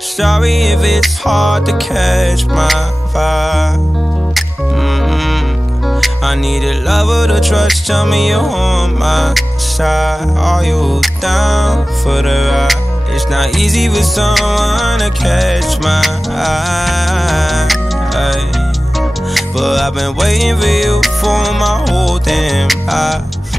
Sorry if it's hard to catch my vibe. Mm-hmm. I need a lover to trust. Tell me you're on my side. Are you down for the ride? It's not easy for someone to catch my eye. But I've been waiting for you for my whole damn life,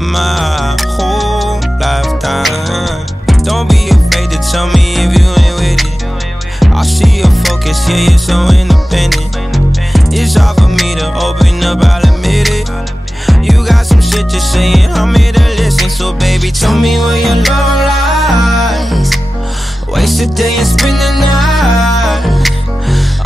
my whole lifetime. Don't be afraid to tell me if you ain't with it. I see your focus, yeah, you're so independent. It's hard for me to open up, I'll admit it. You got some shit to say, and I'm here to listen. So, baby, tell me where your love lies. Waste a day and spend the night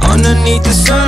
underneath the sunrise.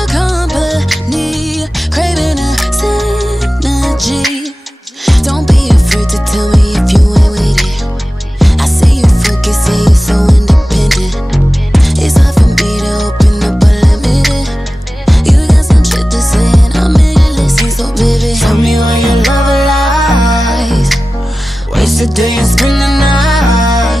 A day and spend the night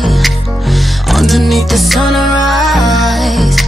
underneath the sunrise.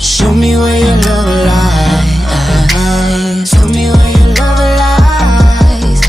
Show me where your love lies. Show me where your love lies.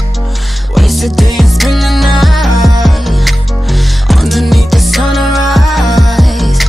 Waste a day and spend the night underneath the sunrise.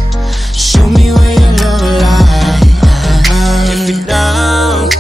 Show me where your love lies. If you're down,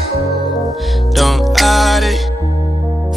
don't hide it.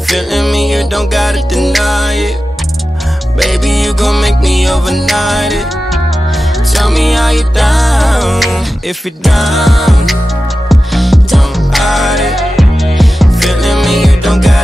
Feeling me, you don't gotta deny it. Baby, you gon' make me overnight it. Tell me how you down. If you're down, don't hide it. Feeling me, you don't gotta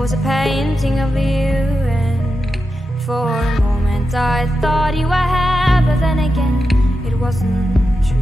was a painting of you, and for a moment I thought you were happy but then again it wasn't true.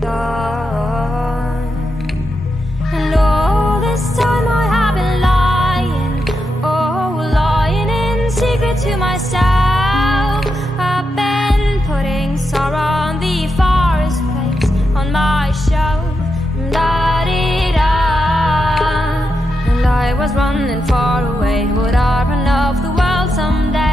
Dawn. And all this time I have been lying,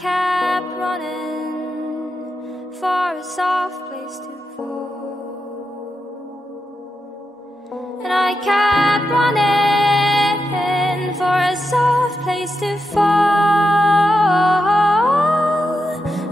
kept running for a soft place to fall. And I kept running for a soft place to fall.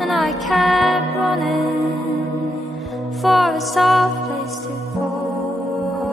And I kept running for a soft place to fall.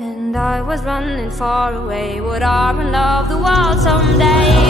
And I was running far away, would I run love the world someday?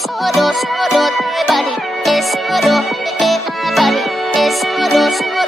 Tesoro, tesoro, tesoro, tesoro, tesoro, tesoro, tesoro.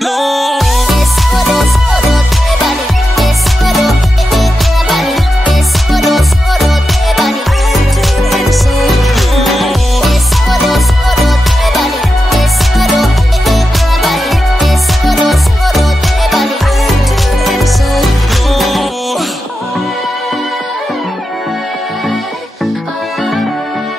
no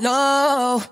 low.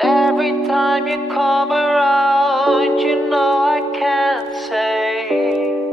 Every time you come around, you know I can't say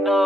no.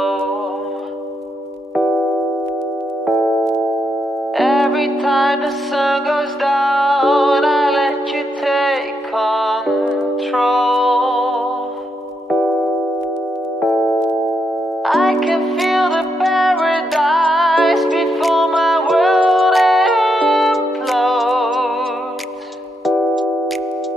Every time the sun goes down.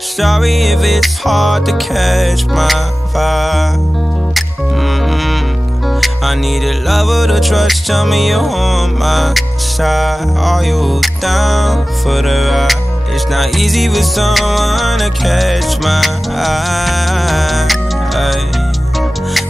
Sorry if it's hard to catch my vibe. mm I need a lover to trust. Tell me you're on my side. Are you down for the ride? It's not easy for someone to catch my eye.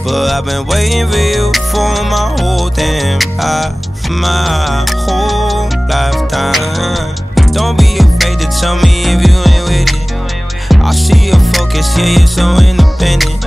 But I've been waiting for you for my whole damn life, my whole lifetime. Don't be afraid to tell me if you ain't with it. I see your focus, yeah, you're so independent.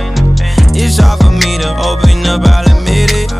It's hard for me to open up, I'll admit it.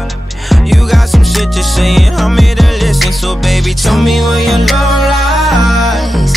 You got some shit to say, and I'm here to listen. So, baby, tell me where your love lies.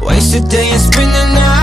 Waste a day and spend the night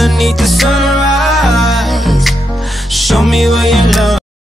underneath the sunrise. Show me where you